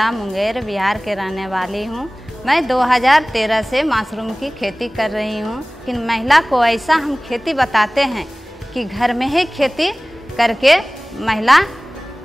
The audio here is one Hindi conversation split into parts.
मुंगेर बिहार के रहने वाली हूँ। मैं 2013 से मशरूम की खेती कर रही हूँ। लेकिन महिला को ऐसा हम खेती बताते हैं कि घर में ही खेती करके महिला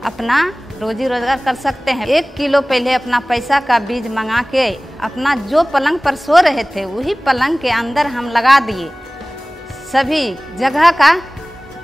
अपना रोजी रोज़गार कर सकते हैं। एक किलो पहले अपना पैसा का बीज मंगा के अपना जो पलंग पर सो रहे थे, वही पलंग के अंदर हम लगा दिए। सभी जगह का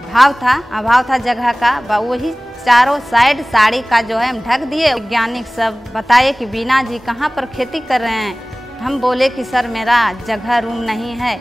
भाव था, अभाव था जगह का वही चारों साइड साड़ी का जो है, हम ढक दिए। वैज्ञानिक सब बताए कि बीना जी, कहाँ पर खेती कर रहे हैं? हम बोले कि, सर, मेरा जगह रूम नहीं है।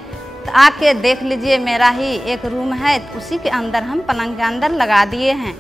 तो आके देख लीजिए, मेरा ही एक रूम है तो उसी के अंदर हम पलंग के अंदर लगा दिए हैं।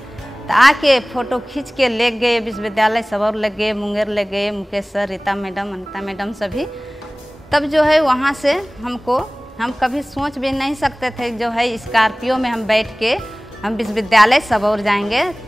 तो आके फ़ोटो खींच के ले गए, विश्वविद्यालय सबौर ले गए, मुंगेर ले गए, Mukesh sir, Rita madam, Anita madam सभी। तब जो है, वहाँ से हमको, हम कभी सोच भी नहीं सकते थे, जो है, स्कॉर्पियो में हम बैठ के हम विश्वविद्यालय सबौर जाएँगे।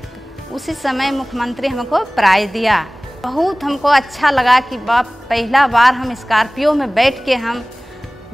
उसी समय मुख्यमंत्री हमको प्राइज दिया। बहुत हमको अच्छा लगा कि बाप पहला बार हम स्कॉर्पियो में बैठ के हम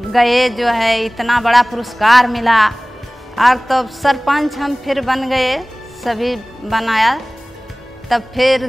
गए जो है इतना बड़ा पुरस्कार मिला। और तब तो सरपंच हम फिर बन गए सभी बनाया। तब फिर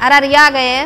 अररिया गए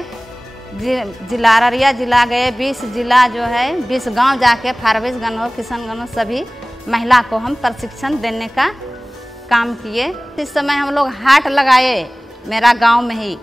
जि, जिला अररिया जिला गए बीस जिला जो है बीस गाँव जाके फारबिस गनो किशनगंज सभी महिला को हम प्रशिक्षण देने का काम किए। इस समय हम लोग हाट लगाए मेरा गाँव में ही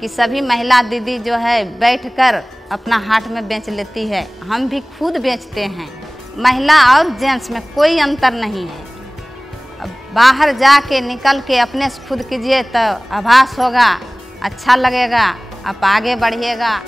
कि सभी महिला दीदी जो है बैठकर अपना हाट में बेच लेती है। हम भी खुद बेचते हैं। महिला और जेंट्स में कोई अंतर नहीं है। बाहर जाके निकल के अपने से खुद कीजिए तो आभास होगा अच्छा लगेगा, आप आगे बढ़िएगा।